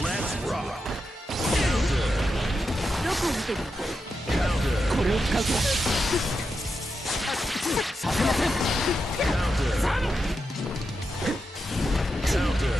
Let's rock. どこを見てるこれを使うとはさせません Counter.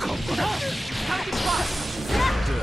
ここだターゲットパス Counter.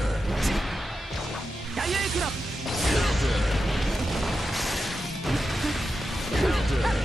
ダイヤエクラ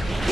Counter.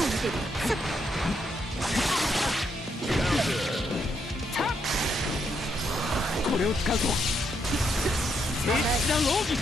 こを見てる Counter. これを使うと正式な奥義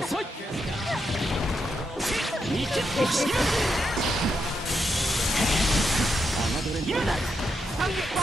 遅い見切ってしまう侮れ今だターゲット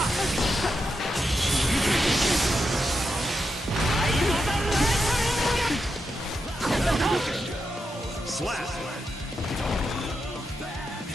ス Slap.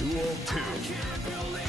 Duel 2.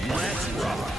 Let's rock.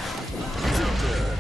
Counter.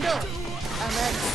どう甘い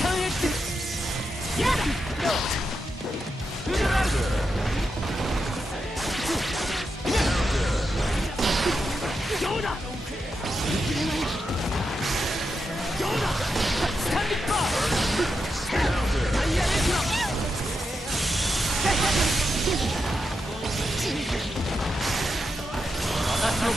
アイ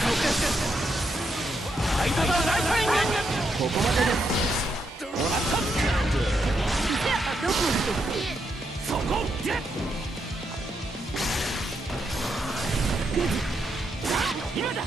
ドルライトニングここまでですもらったどこそこで今だ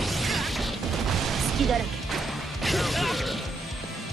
隙だらけ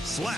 Slap.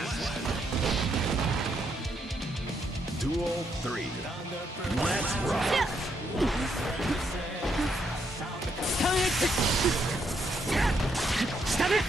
Duel 3. Let's rock. スター Counter. どこを見てるどうだそこスタンエッジペー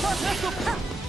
パースラスト Counter.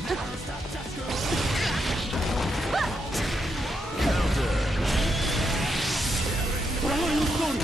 ゴール.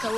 顔を